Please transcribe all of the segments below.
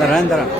দাঁড়ান দাঁড়ান।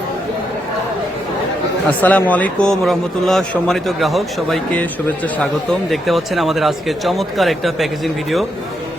আসসালামু আলাইকুম, রহমতুল্লাহ। সম্মানিত গ্রাহক, সবাইকে শুভেচ্ছা, স্বাগতম। দেখতে পাচ্ছেন আমাদের আজকে চমৎকার একটা প্যাকেজিং ভিডিও।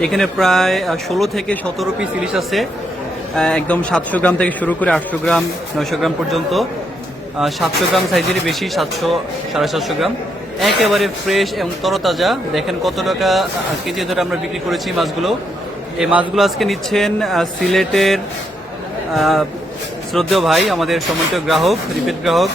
এখানে প্রায় ষোলো থেকে সতেরো পিস ইলিশ আছে। একদম সাতশো গ্রাম থেকে শুরু করে আটশো গ্রাম, নয়শো গ্রাম পর্যন্ত। সাতশো গ্রাম সাইজেরই বেশি, সাতশো, সাড়ে সাতশো গ্রাম। একেবারে ফ্রেশ এবং তরতাজা। দেখেন কত টাকা কেজি ধরে আমরা বিক্রি করেছি মাছগুলো। এই মাছগুলো আজকে নিচ্ছেন সিলেটের শ্রদ্ধেয় ভাই, আমাদের সম্মানিত গ্রাহক, রিপিট গ্রাহক,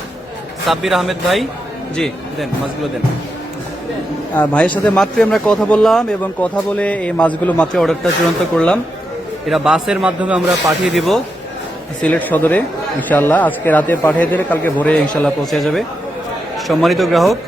সাব্বির আহমেদ ভাই। জি, দেন, মাছগুলো দেন। ভাইয়ের সাথে মাত্রই আমরা কথা বললাম এবং কথা বলে এই মাছগুলো মাত্র অর্ডারটা চূড়ান্ত করলাম। এটা বাসের মাধ্যমে আমরা পাঠিয়ে দিব সিলেট সদরে ইনশাল্লাহ আজকে রাতে পাঠিয়ে দিলে কালকে ভোরে ইনশাল্লাহ পৌঁছে যাবে। সম্মানিত গ্রাহক,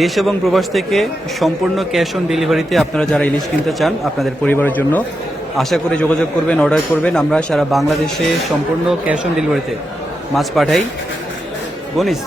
দেশ এবং প্রবাস থেকে সম্পূর্ণ ক্যাশ অন ডেলিভারিতে আপনারা যারা ইলিশ কিনতে চান, আপনাদের পরিবারের জন্য আশা করে যোগাযোগ করবেন অর্ডার করবেন। আমরা সারা বাংলাদেশে সম্পূর্ণ ক্যাশ অন ডেলিভারিতে মাছ পাঠাই। গনিস?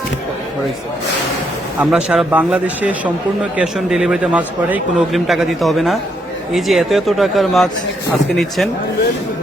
আমরা সারা বাংলাদেশে সম্পূর্ণ ক্যাশ অন ডেলিভারিতে মাছ পাঠাই, কোনো অগ্রিম টাকা দিতে হবে না। এই যে এত এত টাকার মাছ আজকে নিচ্ছেন,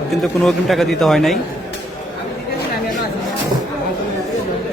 কিন্তু কোনো অগ্রিম টাকা দিতে হয় নাই।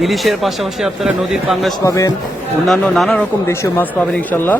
ইলিশের পাশাপাশি আপনারা নদীর পাঙ্গাস পাবেন, অন্যান্য নানা রকম দেশীয় মাছ পাবেন ইনশাল্লাহ।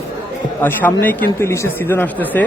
আর সামনেই কিন্তু ইলিশের সিজন আসতেছে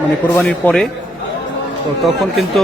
মানে কোরবানির পরে। তো তখন কিন্তু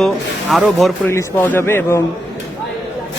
আরও ভরপুর ইলিশ পাওয়া যাবে এবং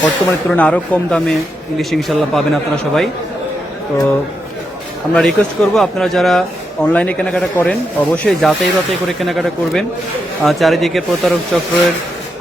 বর্তমানের তুলনায় আরও কম দামে ইলিশ ইনশাল্লাহ পাবেন আপনারা সবাই। তো আমরা রিকোয়েস্ট করব আপনারা যারা অনলাইনে কেনাকাটা করেন, অবশ্যই যাচাই বাছাই করে কেনাকাটা করবেন। চারিদিকে প্রতারক চক্রের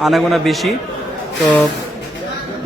আনাগোনা বেশি। তো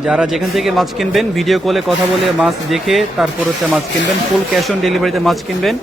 যারা যেখান থেকে মাছ কিনবেন ভিডিও কলে কথা বলে মাছ দেখে তারপর হচ্ছে মাছ কিনবেন ফুল ক্যাশ অন ডেলিভারিতে মাছ কিনবেন,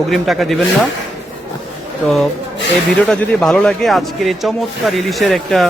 অগ্রিম টাকা দিবেন না। তো এই ভিডিওটা যদি ভালো লাগে, আজকের এই চমৎকার ইলিশের একটা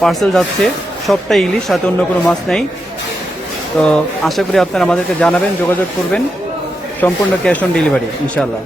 পার্সেল যাচ্ছে। সবটাই ইলিশ, সাথে অন্য কোনো মাছ নেই। তো আশা করি আপনারা আমাদেরকে জানাবেন, যোগাযোগ করবেন। সম্পূর্ণ ক্যাশ অন ডেলিভারি ইনশাল্লাহ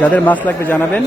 যাদের মাছ লাগবে জানাবেন।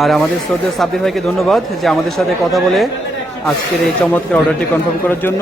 আর আমাদের শ্রদ্ধেয় সাব্বির ভাইকে ধন্যবাদ যে আমাদের সাথে কথা বলে আজকের এই চমৎকার অর্ডারটি কনফার্ম করার জন্য।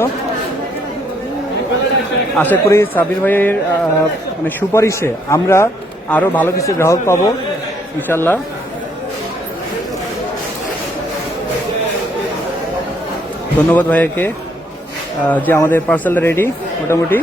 আশা করি সাব্বির ভাইয়ের মানে সুপারিশে আমরা আরও ভালো কিছু গ্রাহক পাবো ইনশাল্লাহ ধন্যবাদ ভাইয়াকে। যে আমাদের পার্সেলটা রেডি মোটামুটি।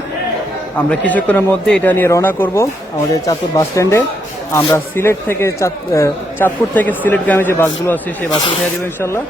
আমরা কিছুক্ষণের মধ্যে এটা নিয়ে রওনা করব আমাদের চাঁদপুর বাস স্ট্যান্ডে আমরা সিলেট থেকে চাঁদপুর থেকে সিলেট গ্রামে যে বাসগুলো আছে সেই বাসে উঠে দেবো ইনশাল্লাহ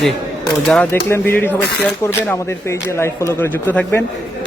জি। তো যারা দেখলেন ভিডিওটি সবাই শেয়ার করবেন আমাদের পেজে লাইভ ফলো করে যুক্ত থাকবেন।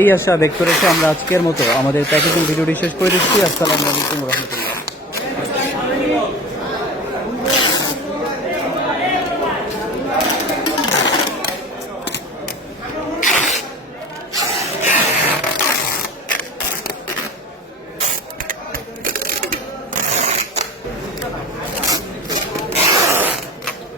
এই আশা ব্যক্ত রেখে আমরা আজকের মতো আমাদের প্যাকেজিং ভিডিওটি শেষ করে দিচ্ছি। আসসালামু আলাইকুম রহমতুল্লাহ।